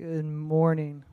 Good morning.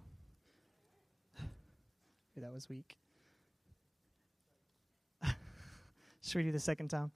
that was weak. Should we do the second time?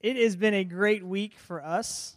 It has been a great week for us.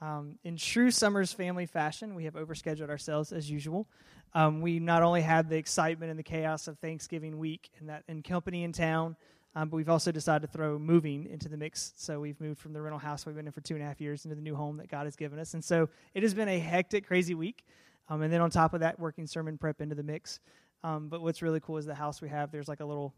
Um, in true Summers family fashion, we have overscheduled ourselves as usual. Um, we not only had the excitement and the chaos of Thanksgiving week and that in company in town, um, but we've also decided to throw moving into the mix. So we've moved from the rental house we've been in for two and a half years into the new home that God has given us. And so it has been a hectic, crazy week. Um, and then on top of that, working sermon prep into the mix. Um, but what's really cool is the house we have. There's like a little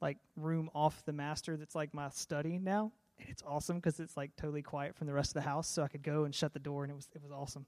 like room off the master that's like my study now, and it's awesome because it's like totally quiet from the rest of the house. So I could go and shut the door, and it was it was awesome.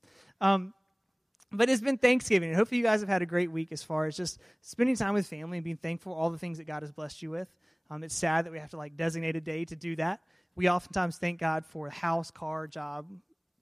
But it's been Thanksgiving, and hopefully you guys have had a great week as far as just spending time with family and being thankful for all the things that God has blessed you with. Um, it's sad that we have to like designate a day to do that. We oftentimes thank God for house, car, job,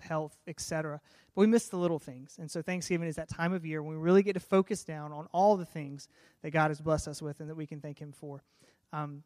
health, etc. But we miss the little things. And so Thanksgiving is that time of year when we really get to focus down on all the things that God has blessed us with and that we can thank Him for. Um,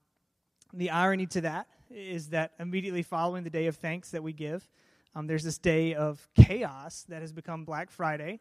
the irony to that is that immediately following the day of thanks that we give, um, there's this day of chaos that has become Black Friday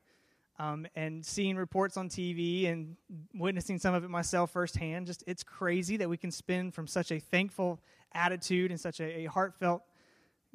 um, and seeing reports on TV and witnessing some of it myself firsthand, just it's crazy that we can spin from such a thankful attitude and such a, a heartfelt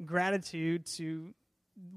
gratitude to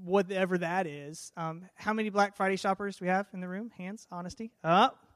whatever that is. Um, how many Black Friday shoppers do we have in the room? Hands, honesty. Up, oh,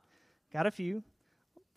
got a few.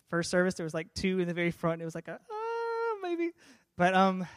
First service, there was like two in the very front. It was like a uh, maybe, but um,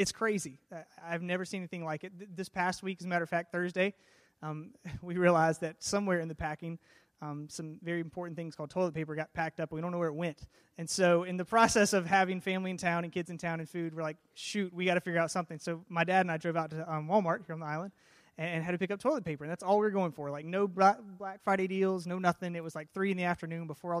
it's crazy. I've never seen anything like it. This past week, as a matter of fact, Thursday um, we realized that somewhere in the packing, um, some very important things called toilet paper got packed up. We don't know where it went. And so, in the process of having family in town and kids in town and food, we're like, shoot, we got to figure out something. So, my dad and I drove out to um, Walmart here on the island and had to pick up toilet paper. And that's all we were going for. Like, no Black Friday deals, no nothing. It was like 3 in the afternoon before all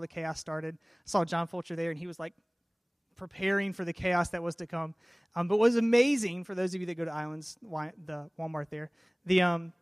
the chaos started. I saw John Fulcher there, and he was like, preparing for the chaos that was to come. Um, but was amazing for those of you that go to Islands, the Walmart there, the um,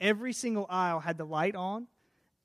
every single aisle had the light on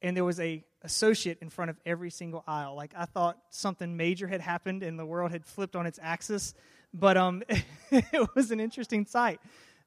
and there was a associate in front of every single aisle like i thought something major had happened and the world had flipped on its axis but um, it was an interesting sight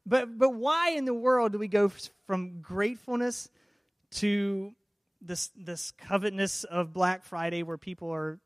but but why in the world do we go from gratefulness to this this covetousness of black friday where people are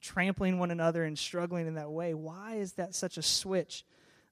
trampling one another and struggling in that way why is that such a switch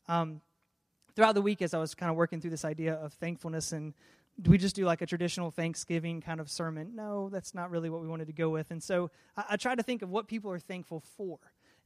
um, throughout the week as i was kind of working through this idea of thankfulness and do we just do like a traditional Thanksgiving kind of sermon? No, that's not really what we wanted to go with. And so I, I tried to think of what people are thankful for.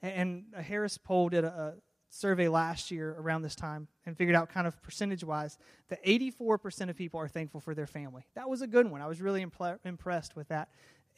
And, and Harris Poll did a, a, survey last year around this time and figured out kind of percentage wise that 84% of people are thankful for their family. That was a good one. I was really impl- impressed with that.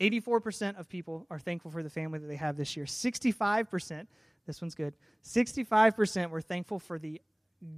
84% of people are thankful for the family that they have this year. 65%, this one's good, 65% were thankful for the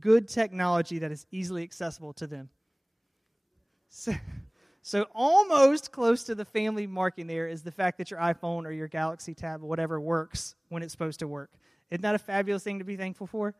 good technology that is easily accessible to them. So, so, almost close to the family marking there is the fact that your iPhone or your Galaxy Tab or whatever works when it's supposed to work. Isn't that a fabulous thing to be thankful for?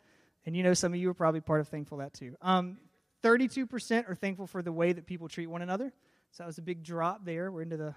And you know, some of you are probably part of thankful that too. Um, 32% are thankful for the way that people treat one another. So that was a big drop there. We're into the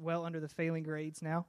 well under the failing grades now.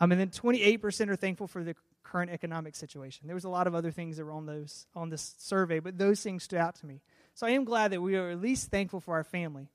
Um, and then 28% are thankful for the current economic situation. There was a lot of other things that were on those on this survey, but those things stood out to me. So I am glad that we are at least thankful for our family.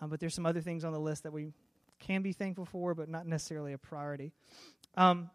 Um, but there's some other things on the list that we can be thankful for, but not necessarily a priority. Um,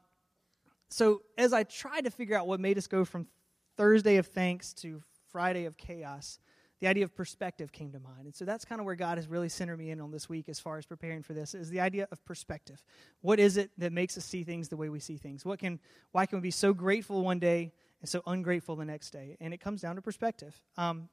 so as I tried to figure out what made us go from Thursday of thanks to Friday of chaos, the idea of perspective came to mind. And so that's kind of where God has really centered me in on this week as far as preparing for this is the idea of perspective. What is it that makes us see things the way we see things? What can why can we be so grateful one day and so ungrateful the next day? And it comes down to perspective. Um,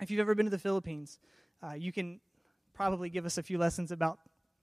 if you've ever been to the Philippines, uh, you can probably give us a few lessons about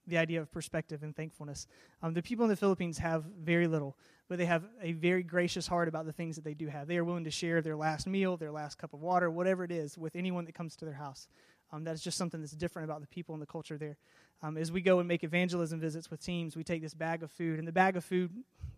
the idea of perspective and thankfulness. Um, the people in the Philippines have very little, but they have a very gracious heart about the things that they do have. They are willing to share their last meal, their last cup of water, whatever it is, with anyone that comes to their house. Um, that's just something that's different about the people and the culture there. Um, as we go and make evangelism visits with teams, we take this bag of food, and the bag of food,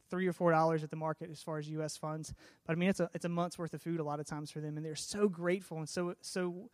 three or four dollars at the market as far as U.S. funds. But I mean, it's a it's a month's worth of food a lot of times for them, and they're so grateful and so so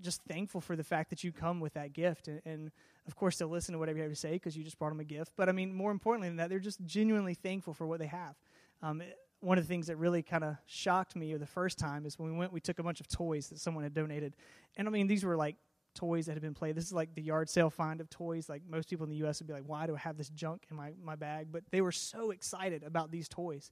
just thankful for the fact that you come with that gift. And, and of course, they'll listen to whatever you have to say because you just brought them a gift. But I mean, more importantly than that, they're just genuinely thankful for what they have. Um, one of the things that really kind of shocked me the first time is when we went, we took a bunch of toys that someone had donated. And I mean, these were like toys that had been played. This is like the yard sale find of toys. Like most people in the U.S. would be like, "Why do I have this junk in my, my bag?" But they were so excited about these toys.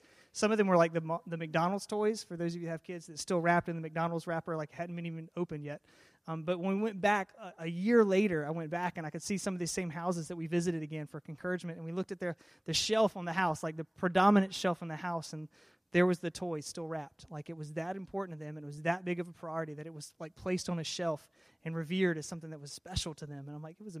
Some of them were like the the McDonald's toys. For those of you who have kids, that's still wrapped in the McDonald's wrapper, like hadn't been even opened yet. Um, but when we went back a, a, year later, I went back and I could see some of these same houses that we visited again for encouragement. And we looked at their the shelf on the house, like the predominant shelf in the house, and there was the toy still wrapped. Like it was that important to them, and it was that big of a priority that it was like placed on a shelf and revered as something that was special to them. And I'm like, it was a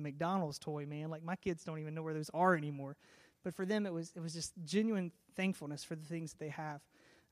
McDonald's toy, man. Like my kids don't even know where those are anymore. But for them, it was it was just genuine thankfulness for the things that they have.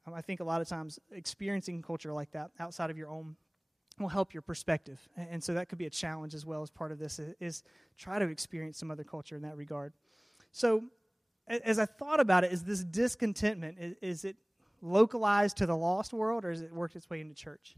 Um, I think a lot of times experiencing culture like that outside of your own will help your perspective. And so that could be a challenge as well as part of this is, is try to experience some other culture in that regard. So as I thought about it, is this discontentment, is, is it localized to the lost world or has it worked its way into church?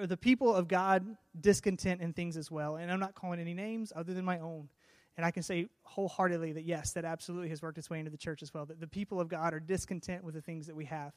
Are the people of God discontent in things as well? And I'm not calling any names other than my own. And I can say wholeheartedly that yes, that absolutely has worked its way into the church as well. That the people of God are discontent with the things that we have.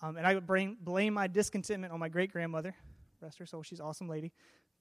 Um, and I would blame, blame my discontentment on my great grandmother, rest her soul, she's an awesome lady,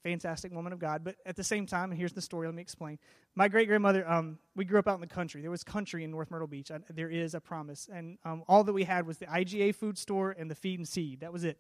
fantastic woman of God. But at the same time, and here's the story, let me explain. My great grandmother, um, we grew up out in the country. There was country in North Myrtle Beach. I, there is, I promise. And um, all that we had was the IGA food store and the feed and seed. That was it.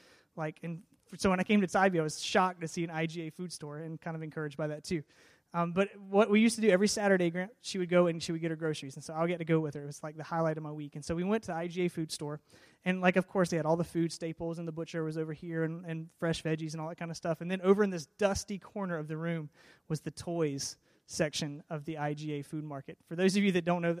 Like, and so when I came to Tybee, I was shocked to see an IGA food store and kind of encouraged by that too. Um, but what we used to do every Saturday, Grant, she would go and she would get her groceries, and so I'll get to go with her. It was like the highlight of my week. And so we went to the IGA food store, and like of course they had all the food staples, and the butcher was over here, and, and fresh veggies and all that kind of stuff. And then over in this dusty corner of the room was the toys section of the IGA food market. For those of you that don't know, the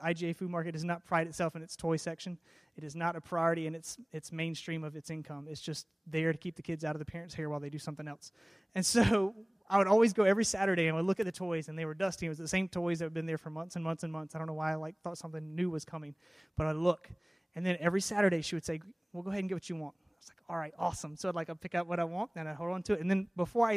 IGA food market does not pride itself in its toy section. It is not a priority in its its mainstream of its income. It's just there to keep the kids out of the parents' hair while they do something else. And so I would always go every Saturday and I would look at the toys and they were dusty. It was the same toys that had been there for months and months and months. I don't know why I like thought something new was coming, but I'd look. And then every Saturday she would say, "Well, go ahead and get what you want." I was like, "All right, awesome." So I'd like I'd pick out what I want and I'd hold on to it. And then before I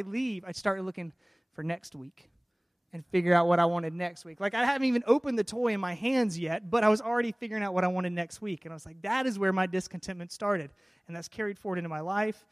leave, I'd start looking for next week and figure out what I wanted next week. Like I haven't even opened the toy in my hands yet, but I was already figuring out what I wanted next week. And I was like, that is where my discontentment started. And that's carried forward into my life.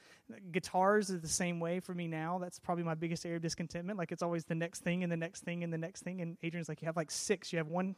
Guitars is the same way for me now. That's probably my biggest area of discontentment. Like it's always the next thing and the next thing and the next thing. And Adrian's like, you have like six. You have one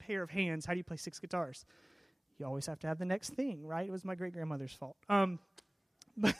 pair of hands. How do you play six guitars? You always have to have the next thing, right? It was my great grandmother's fault. Um, but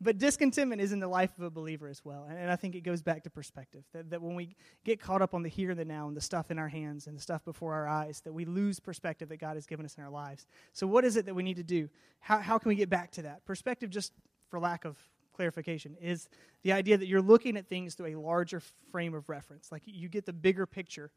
but discontentment is in the life of a believer as well. And, and, I think it goes back to perspective. That, that when we get caught up on the here and the now and the stuff in our hands and the stuff before our eyes, that we lose perspective that God has given us in our lives. So, what is it that we need to do? How, how can we get back to that? Perspective, just for lack of clarification, is the idea that you're looking at things through a larger frame of reference. Like you get the bigger picture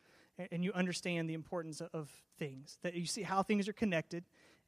and, you understand the importance of things, that you see how things are connected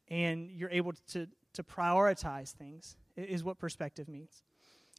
and you're able to, to prioritize things is what perspective means.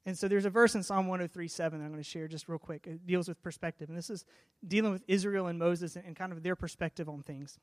And so there's a verse in Psalm 103 7 that I'm going to share just real quick. It deals with perspective. And this is dealing with Israel and Moses and, and kind of their perspective on things.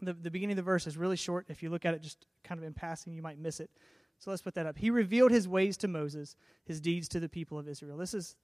The, the beginning of the verse is really short. If you look at it just kind of in passing, you might miss it. So let's put that up. He revealed his ways to Moses, his deeds to the people of Israel. This is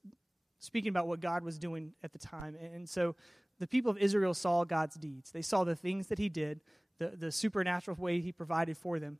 speaking about what God was doing at the time. And, and so the people of Israel saw God's deeds. They saw the things that he did, the, the supernatural way he provided for them.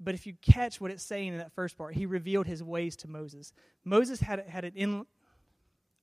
But if you catch what it's saying in that first part, he revealed his ways to Moses. Moses had, had, an, in,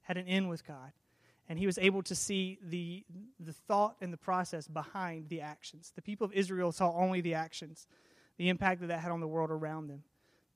had an in with God, and he was able to see the, the thought and the process behind the actions. The people of Israel saw only the actions, the impact that that had on the world around them.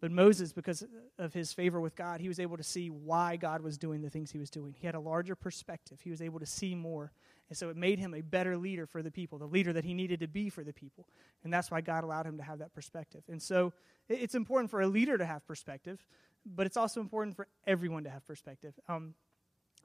But Moses, because of his favor with God, he was able to see why God was doing the things he was doing. He had a larger perspective, he was able to see more and so it made him a better leader for the people, the leader that he needed to be for the people. And that's why God allowed him to have that perspective. And so it's important for a leader to have perspective, but it's also important for everyone to have perspective. Um,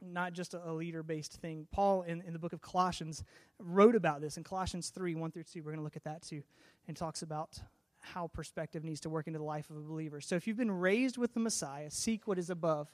not just a, leader based thing. Paul, in, in the book of Colossians, wrote about this in Colossians 3 1 through 2. We're going to look at that too, and talks about how perspective needs to work into the life of a believer. So if you've been raised with the Messiah, seek what is above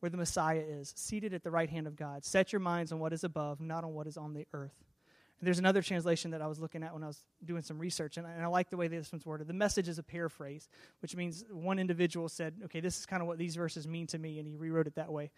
where the Messiah is, seated at the right hand of God. Set your minds on what is above, not on what is on the earth. And there's another translation that I was looking at when I was doing some research, and I, and I like the way this one's worded. The message is a paraphrase, which means one individual said, okay, this is kind of what these verses mean to me, and he rewrote it that way.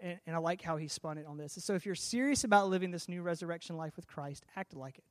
And, and I like how he spun it on this. So if you're serious about living this new resurrection life with Christ, act like it.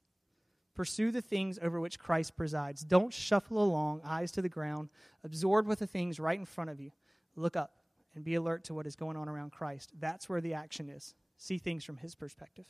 Pursue the things over which Christ presides. Don't shuffle along, eyes to the ground, absorbed with the things right in front of you. Look up and be alert to what is going on around Christ. That's where the action is. See things from his perspective.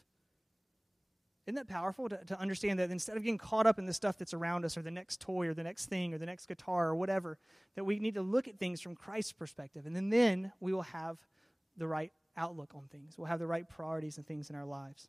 Isn't that powerful to, to understand that instead of getting caught up in the stuff that's around us or the next toy or the next thing or the next guitar or whatever, that we need to look at things from Christ's perspective. And then, then we will have the right outlook on things. We'll have the right priorities and things in our lives.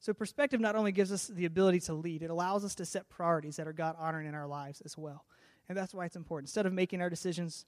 So, perspective not only gives us the ability to lead, it allows us to set priorities that are God honoring in our lives as well. And that's why it's important. Instead of making our decisions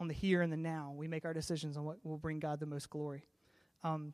on the here and the now, we make our decisions on what will bring God the most glory. Um,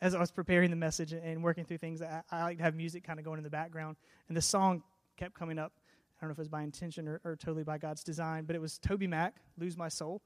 as I was preparing the message and working through things, I, I like to have music kind of going in the background. And the song kept coming up. I don't know if it was by intention or, or totally by God's design, but it was TobyMac, Lose My Soul.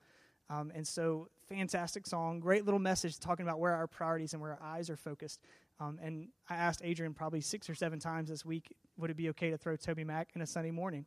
Um, and so, fantastic song, great little message talking about where our priorities and where our eyes are focused. Um, and I asked Adrian probably six or seven times this week, would it be okay to throw TobyMac in a Sunday morning?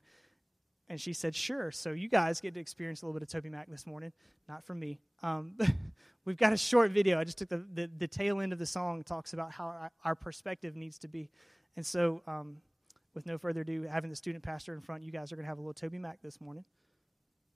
And she said, sure. So you guys get to experience a little bit of TobyMac this morning, not from me. Um, we've got a short video. I just took the, the, the, tail end of the song, talks about how our, perspective needs to be. And so, um, with no further ado, having the student pastor in front, you guys are going to have a little TobyMac this morning.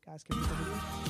Guys, can you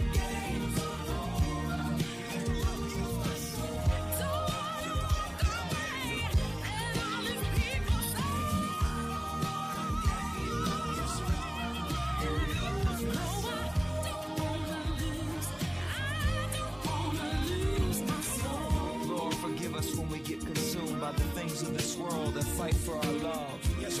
fight for our love yes,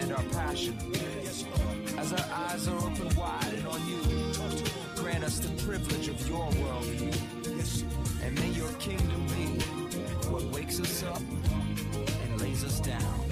and our passion. Yes, As our eyes are open wide and on you, grant us the privilege of your worldview. Yes. And may your kingdom be what wakes us up and lays us down.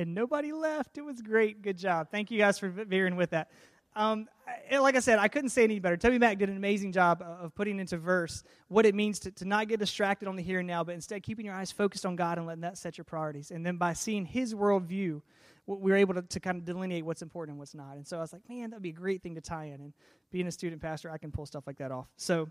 And nobody left. It was great. Good job. Thank you guys for bearing with that. Um, like I said, I couldn't say any better. TobyMac did an amazing job of putting into verse what it means to, to not get distracted on the here and now, but instead keeping your eyes focused on God and letting that set your priorities. And then by seeing His worldview, we were able to, to kind of delineate what's important and what's not. And so I was like, man, that'd be a great thing to tie in. And being a student pastor, I can pull stuff like that off. So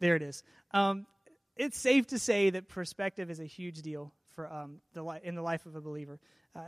there it is. Um, it's safe to say that perspective is a huge deal for um, the li- in the life of a believer. Uh,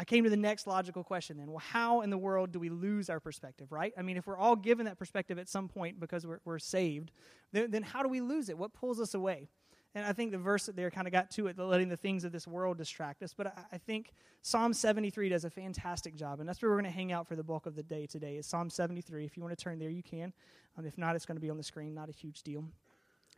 I came to the next logical question then. Well, how in the world do we lose our perspective, right? I mean, if we're all given that perspective at some point because we're, we're saved, then, then how do we lose it? What pulls us away? And I think the verse there kind of got to it, letting the things of this world distract us. But I, I think Psalm 73 does a fantastic job. And that's where we're going to hang out for the bulk of the day today, is Psalm 73. If you want to turn there, you can. Um, if not, it's going to be on the screen. Not a huge deal.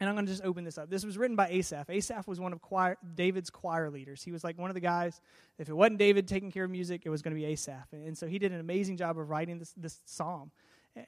And I'm going to just open this up. This was written by Asaph. Asaph was one of choir, David's choir leaders. He was like one of the guys. If it wasn't David taking care of music, it was going to be Asaph. And, and so he did an amazing job of writing this, this psalm.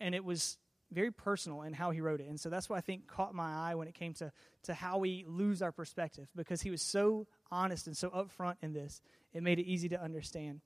And it was very personal in how he wrote it. And so that's what I think caught my eye when it came to, to how we lose our perspective because he was so honest and so upfront in this. It made it easy to understand.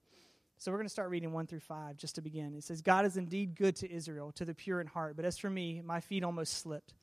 So we're going to start reading 1 through 5 just to begin. It says, God is indeed good to Israel, to the pure in heart. But as for me, my feet almost slipped.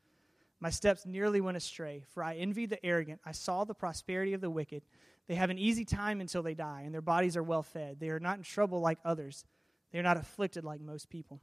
My steps nearly went astray, for I envied the arrogant. I saw the prosperity of the wicked. They have an easy time until they die, and their bodies are well fed. They are not in trouble like others, they are not afflicted like most people.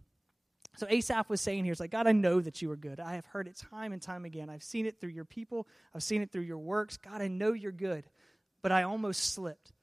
So Asaph was saying here, it's like, God, I know that you are good. I have heard it time and time again. I've seen it through your people, I've seen it through your works. God, I know you're good. But I almost slipped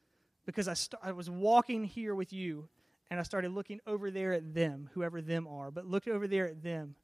because I, st- I was walking here with you, and I started looking over there at them, whoever them are, but looked over there at them,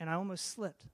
and I almost slipped.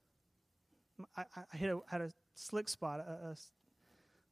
I, I hit a, had a slick spot, a, a,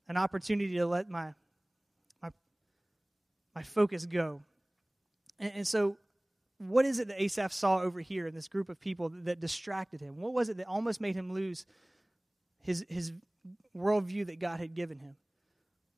an opportunity to let my, my, my focus go. And, and, so, what is it that Asaph saw over here in this group of people that, that distracted him? What was it that almost made him lose his, his worldview that God had given him?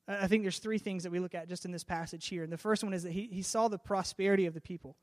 I think there's three things that we look at just in this passage here. And the first one is that he, he saw the prosperity of the people,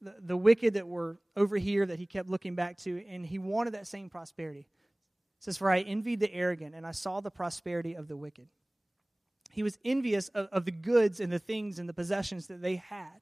the, the wicked that were over here that he kept looking back to, and he wanted that same prosperity. Says, For I envied the arrogant, and I saw the prosperity of the wicked. He was envious of, of the goods and the things and the possessions that they had.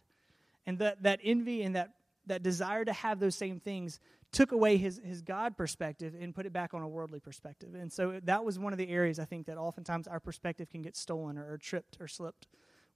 And that, that envy and that that desire to have those same things took away his, his God perspective and put it back on a worldly perspective. And so that was one of the areas I think that oftentimes our perspective can get stolen or, or tripped or slipped,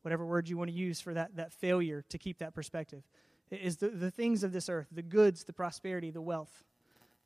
whatever word you want to use for that, that failure to keep that perspective. Is the, the things of this earth, the goods, the prosperity, the wealth.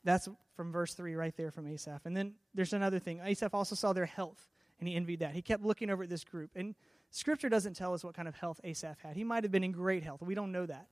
That's from verse 3 right there from Asaph. And then there's another thing. Asaph also saw their health, and he envied that. He kept looking over at this group. And Scripture doesn't tell us what kind of health Asaph had. He might have been in great health. We don't know that.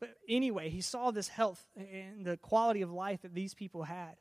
But anyway, he saw this health and the quality of life that these people had.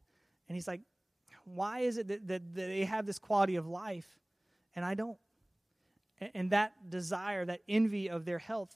And he's like, why is it that, that, that they have this quality of life and I don't? And, and that desire, that envy of their health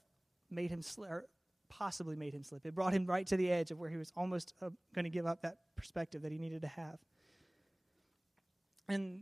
made him or possibly made him slip. It brought him right to the edge of where he was almost uh, going to give up that perspective that he needed to have. And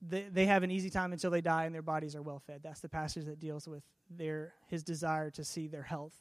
they, they have an easy time until they die and their bodies are well fed. That's the passage that deals with their his desire to see their health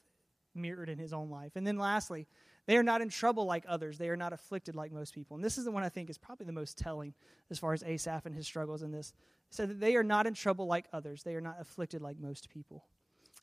mirrored in his own life. And then lastly, they are not in trouble like others. They are not afflicted like most people. And this is the one I think is probably the most telling as far as Asaph and his struggles in this. Said that they are not in trouble like others. They are not afflicted like most people.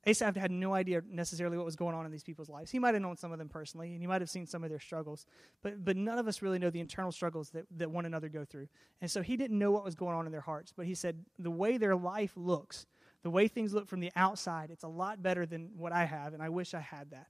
Asaph had no idea necessarily what was going on in these people's lives. He might have known some of them personally, and he might have seen some of their struggles, but, but none of us really know the internal struggles that, that one another go through. And so he didn't know what was going on in their hearts, but he said the way their life looks the way things look from the outside, it's a lot better than what I have, and I wish I had that.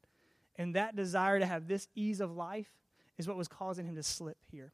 And that desire to have this ease of life is what was causing him to slip here.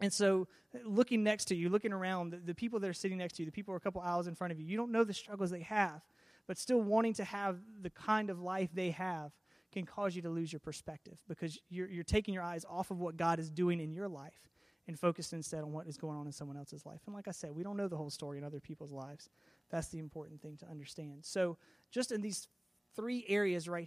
And so, uh, looking next to you, looking around, the, the, people that are sitting next to you, the people who are a couple aisles in front of you, you don't know the struggles they have, but still wanting to have the kind of life they have can cause you to lose your perspective because you're, you're taking your eyes off of what God is doing in your life and focused instead on what is going on in someone else's life. And like I said, we don't know the whole story in other people's lives. That's the important thing to understand. So, just in these three areas right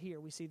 here, we see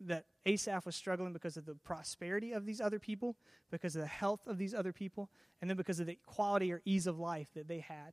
that, Asaph was struggling because of the prosperity of these other people, because of the health of these other people, and then because of the quality or ease of life that they had.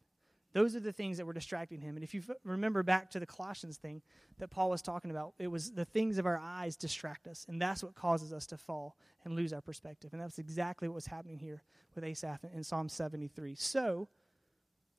Those are the things that were distracting him. And if you f- remember back to the Colossians thing that Paul was talking about, it was the things of our eyes distract us, and that's what causes us to fall and lose our perspective. And that's exactly what was happening here with Asaph in, in Psalm 73. So,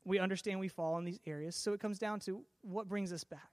we understand we fall in these areas. So it comes down to what brings us back.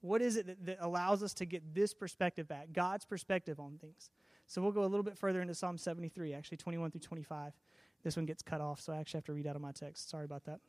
What is it that, that, allows us to get this perspective back, God's perspective on things? So we'll go a little bit further into Psalm 73, actually 21 through 25. This one gets cut off, so I actually have to read out of my text. Sorry about that.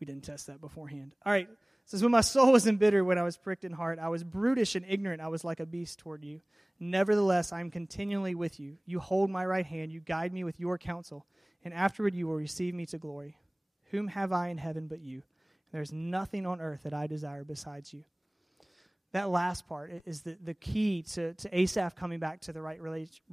We didn't test that beforehand. All right. It says, When my soul was embittered, when I was pricked in heart, I was brutish and ignorant, I was like a beast toward you. Nevertheless, I am continually with you. You hold my right hand, you guide me with your counsel, and afterward you will receive me to glory. Whom have I in heaven but you? There's nothing on earth that I desire besides you. That last part is the, the key to, to Asaph coming back to the right,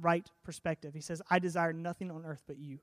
right perspective. He says, I desire nothing on earth but you.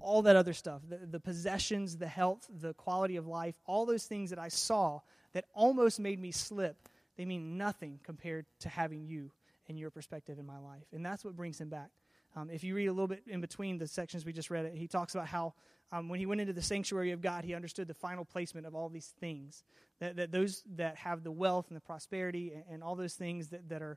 All that other stuff, the, the possessions, the health, the quality of life, all those things that I saw that almost made me slip, they mean nothing compared to having you and your perspective in my life. And that's what brings him back. Um, if you read a little bit in between the sections we just read, it, he talks about how um, when he went into the sanctuary of God, he understood the final placement of all these things. That, that those that have the wealth and the prosperity and, and all those things that, that are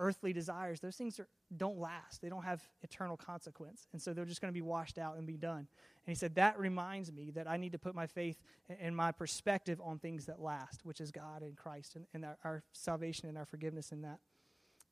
earthly desires, those things are, don't last. They don't have eternal consequence. And so they're just going to be washed out and be done. And he said, That reminds me that I need to put my faith and my perspective on things that last, which is God and Christ and, and our, our salvation and our forgiveness in that.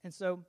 And so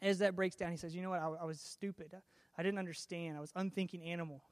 as that breaks down, he says, You know what? I, I was stupid. I didn't understand. I was unthinking animal.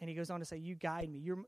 And he goes on to say, You guide me. You're,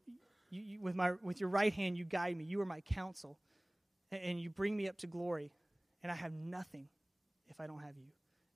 you, you, with, my, with your right hand, you guide me. You are my counsel. And, and you bring me up to glory. And I have nothing if I don't have you.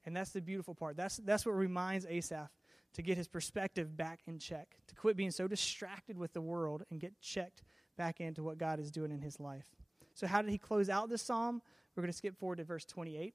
And that's the beautiful part. That's, that's what reminds Asaph to get his perspective back in check, to quit being so distracted with the world and get checked back into what God is doing in his life. So, how did he close out this psalm? We're going to skip forward to verse 28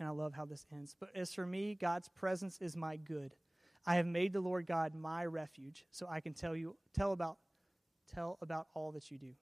and I love how this ends. But as for me, God's presence is my good. I have made the Lord God my refuge, so I can tell you tell about tell about all that you do.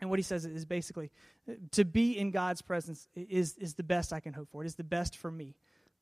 And what he says is basically uh, to be in God's presence is is the best I can hope for. It is the best for me.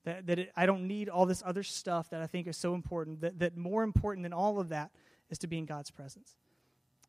That that it, I don't need all this other stuff that I think is so important. That that more important than all of that is to be in God's presence.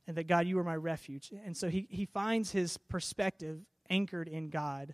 And that God, you are my refuge. And so he, he finds his perspective anchored in God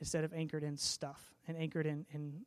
instead of anchored in stuff and anchored in, in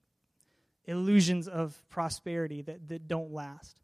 illusions of prosperity that, that don't last.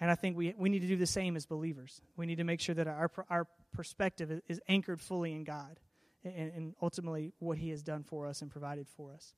And I think we, we need to do the same as believers. We need to make sure that our, our perspective is anchored fully in God and, and ultimately what He has done for us and provided for us.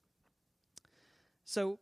So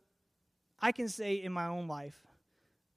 I can say in my own life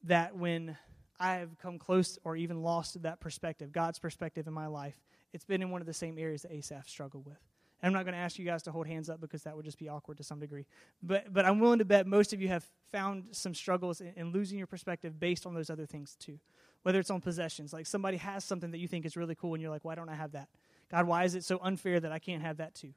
that when I have come close or even lost that perspective, God's perspective in my life, it's been in one of the same areas that Asaph struggled with. I'm not going to ask you guys to hold hands up because that would just be awkward to some degree. But, but I'm willing to bet most of you have found some struggles in, in losing your perspective based on those other things too. Whether it's on possessions, like somebody has something that you think is really cool and you're like, why don't I have that? God, why is it so unfair that I can't have that too?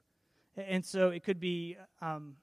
And so it could be um,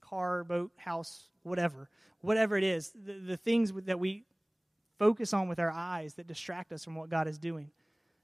car, boat, house, whatever. Whatever it is, the, the things that we focus on with our eyes that distract us from what God is doing,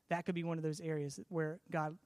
that could be one of those areas where God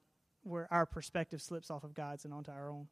where our perspective slips off of God's and onto our own.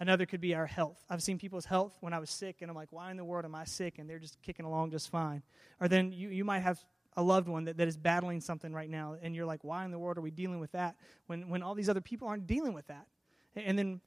Another could be our health. I've seen people's health when I was sick, and I'm like, why in the world am I sick? And they're just kicking along just fine. Or then you, you might have a loved one that, that is battling something right now, and you're like, why in the world are we dealing with that when, when all these other people aren't dealing with that? And then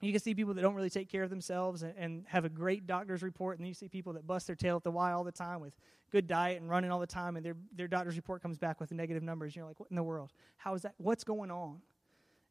you can see people that don't really take care of themselves and, and, have a great doctor's report, and then you see people that bust their tail at the Y all the time with good diet and running all the time, and their, their doctor's report comes back with negative numbers. And You're like, what in the world? How is that? What's going on?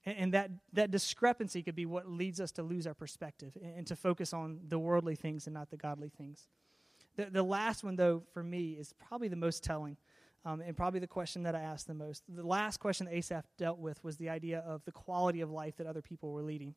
And, and that, that discrepancy could be what leads us to lose our perspective and, and to focus on the worldly things and not the godly things. The, the last one, though, for me, is probably the most telling. Um, and probably the question that I asked the most. The last question that Asaph dealt with was the idea of the quality of life that other people were leading.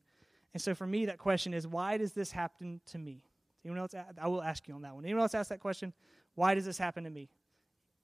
And so for me, that question is, why does this happen to me? Anyone else? I will ask you on that one. Anyone else ask that question? Why does this happen to me?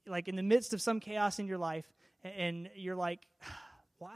Like in the midst of some chaos in your life, and you're like, why?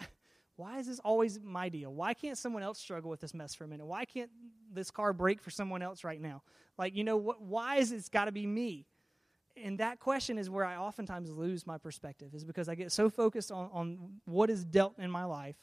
Why is this always my deal? Why can't someone else struggle with this mess for a minute? Why can't this car break for someone else right now? Like, you know, what, why is it's got to be me? And that question is where I oftentimes lose my perspective, is because I get so focused on, on what is dealt in my life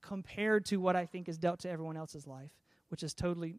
compared to what I think is dealt to everyone else's life, which is totally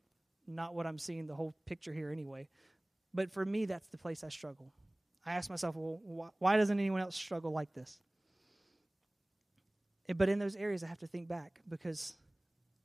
not what I'm seeing the whole picture here anyway. But for me, that's the place I struggle. I ask myself, well, wh- why doesn't anyone else struggle like this? But in those areas, I have to think back because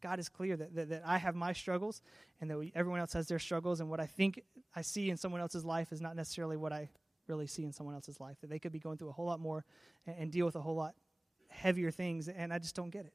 God is clear that, that, that I have my struggles and that we, everyone else has their struggles. And what I think I see in someone else's life is not necessarily what I really see in someone else's life. That they could be going through a whole lot more and, and deal with a whole lot heavier things, and I just don't get it.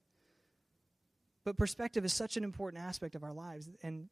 But perspective is such an important aspect of our lives, and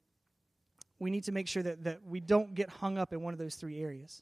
we need to make sure that, that we don't get hung up in one of those three areas.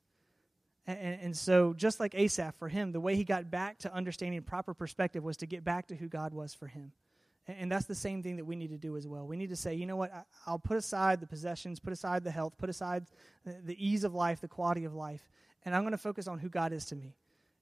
And, and, so, just like Asaph, for him, the way he got back to understanding proper perspective was to get back to who God was for him. And, and that's the same thing that we need to do as well. We need to say, you know what, I, will put aside the possessions, put aside the health, put aside the, the ease of life, the quality of life, and I'm going to focus on who God is to me.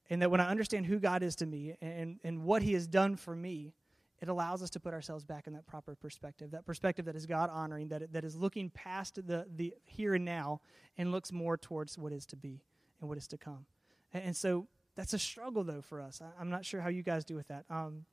And that when I understand who God is to me and, and what he has done for me, it allows us to put ourselves back in that proper perspective, that perspective that is God honoring, that, that is looking past the, the here and now and looks more towards what is to be and what is to come. And, and so that's a struggle, though, for us. I, am not sure how you guys do with that. Um,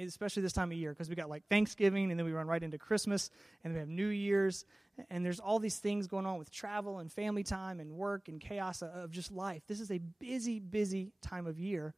especially this time of year, because we got like Thanksgiving, and then we run right into Christmas, and we have New Year's, and there's all these things going on with travel and family time and work and chaos of just life. This is a busy, busy time of year,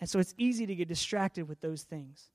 and so it's easy to get distracted with those things.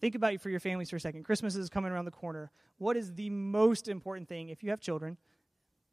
Think about it for your families for a second. Christmas is coming around the corner. What is the most important thing, if you have children,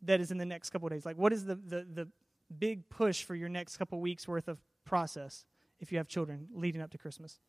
that is in the next couple days? Like, what is the, the, the big push for your next couple weeks worth of process if you have children leading up to Christmas?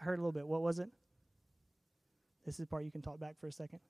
I heard a little bit. What was it? This is the part you can talk back for a second.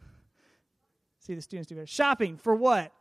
See the students do it. Shopping for what?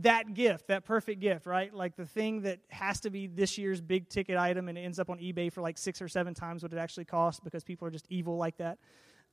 That gift, that perfect gift, right? Like the thing that has to be this year's big ticket item and it ends up on eBay for like six or seven times what it actually costs because people are just evil like that.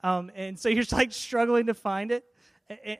Um, and so you're just like struggling to find it.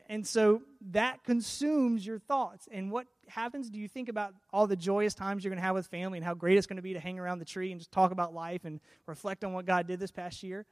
And so that consumes your thoughts. And what happens? Do you think about all the joyous times you're going to have with family and how great it's going to be to hang around the tree and just talk about life and reflect on what God did this past year?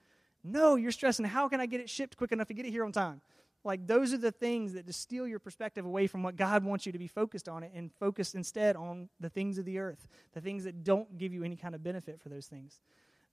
No, you're stressing, how can I get it shipped quick enough to get it here on time? Like, those are the things that just steal your perspective away from what God wants you to be focused on it and focus instead on the things of the earth, the things that don't give you any kind of benefit for those things.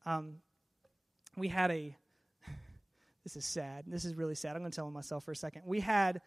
Um, we had a this is sad. This is really sad. I'm going to tell myself for a second. We had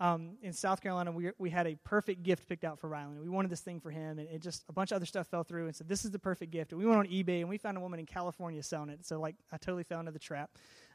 um, in South Carolina, we, we had a perfect gift picked out for Rylan. We wanted this thing for him, and it just a bunch of other stuff fell through, and so this is the perfect gift. And we went on eBay, and we found a woman in California selling it. So like, I totally fell into the trap.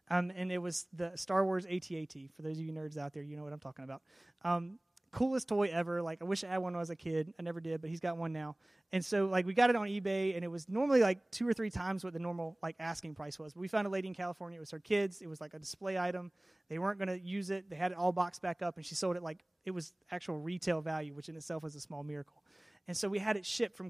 Um, and it was the Star Wars AT-AT. For those of you nerds out there, you know what I'm talking about. Um, coolest toy ever. Like I wish I had one when I was a kid. I never did, but he's got one now. And so like we got it on eBay, and it was normally like two or three times what the normal like asking price was. But we found a lady in California. It was her kids. It was like a display item. They weren't going to use it. They had it all boxed back up, and she sold it like it was actual retail value, which in itself was a small miracle. And so we had it shipped from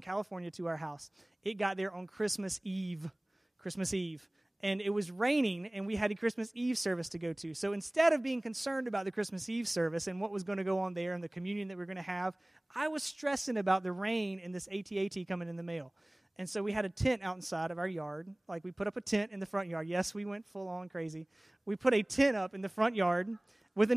California to our house. It got there on Christmas Eve. Christmas Eve and it was raining and we had a Christmas Eve service to go to. So instead of being concerned about the Christmas Eve service and what was going to go on there and the communion that we are going to have, I was stressing about the rain and this ATAT coming in the mail. And so we had a tent outside of our yard. Like we put up a tent in the front yard. Yes, we went full on crazy. We put a tent up in the front yard with a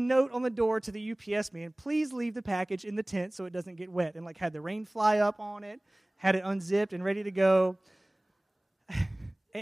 note on the door to the UPS man, please leave the package in the tent so it doesn't get wet. And like had the rain fly up on it, had it unzipped and ready to go.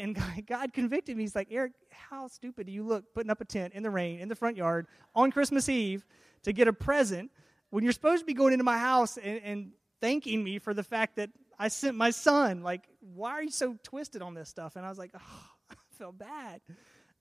And God convicted me. He's like, Eric, how stupid do you look putting up a tent in the rain in the front yard on Christmas Eve to get a present when you're supposed to be going into my house and, and thanking me for the fact that I sent my son? Like, why are you so twisted on this stuff? And I was like, oh, I felt bad.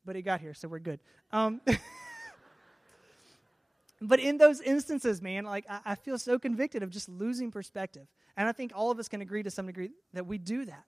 But he got here, so we're good. Um, but in those instances, man, like I, I feel so convicted of just losing perspective. And I think all of us can agree to some degree that we do that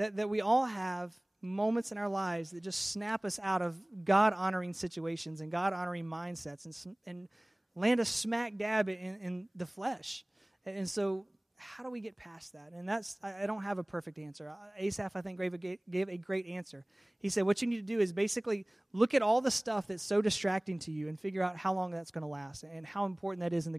that, that we all have moments in our lives that just snap us out of God honoring situations and God honoring mindsets and, and land us smack dab in, in the flesh. And so, how do we get past that? And that's, I, I don't have a perfect answer. Asaph, I think, gave a, gave a great answer. He said, What you need to do is basically look at all the stuff that's so distracting to you and figure out how long that's going to last and how important that is in the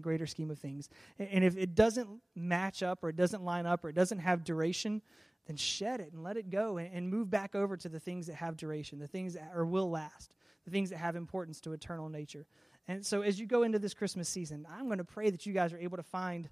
greater scheme of things. And if it doesn't match up or it doesn't line up or it doesn't have duration, then shed it and let it go and, and move back over to the things that have duration, the things that or will last, the things that have importance to eternal nature. And so as you go into this Christmas season, I'm going to pray that you guys are able to find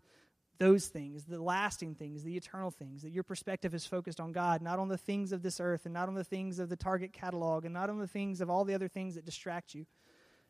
those things, the lasting things, the eternal things, that your perspective is focused on God, not on the things of this earth and not on the things of the Target catalog and not on the things of all the other things that distract you.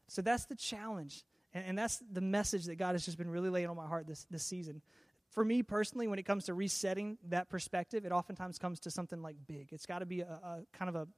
So that's the challenge. And, and that's the message that God has just been really laying on my heart this, this season for me personally, when it comes to resetting that perspective, it oftentimes comes to something like big. It's got to be a, a, kind of a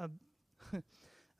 a,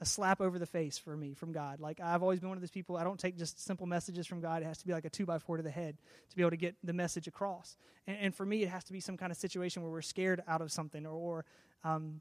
a slap over the face for me from God. Like I've always been one of those people. I don't take just simple messages from God. It has to be like a two by four to the head to be able to get the message across. And, and for me, it has to be some kind of situation where we're scared out of something or, or um,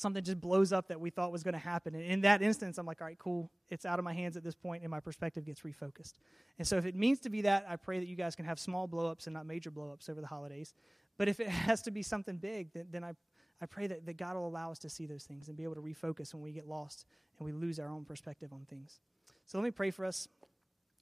something just blows up that we thought was going to happen. And in that instance, I'm like, all right, cool. It's out of my hands at this point, and my perspective gets refocused. And so, if it means to be that, I pray that you guys can have small blowups and not major blowups over the holidays. But if it has to be something big, then, then I, I pray that, that God will allow us to see those things and be able to refocus when we get lost and we lose our own perspective on things. So, let me pray for us,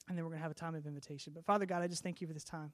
and then we're going to have a time of invitation. But, Father God, I just thank you for this time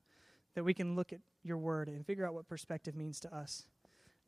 that we can look at your word and figure out what perspective means to us.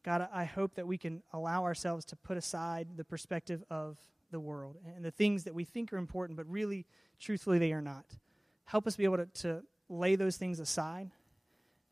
God, I hope that we can allow ourselves to put aside the perspective of the world and the things that we think are important, but really, truthfully, they are not. Help us be able to, to lay those things aside,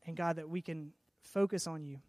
and God, that we can focus on you.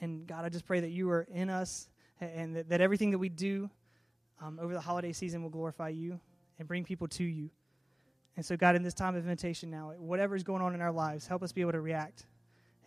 And God, I just pray that you are in us and that, that everything that we do um, over the holiday season will glorify you and bring people to you. And so, God, in this time of invitation now, whatever is going on in our lives, help us be able to react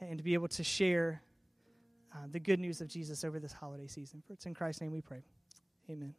and to be able to share uh, the good news of Jesus over this holiday season. For it's in Christ's name we pray. Amen.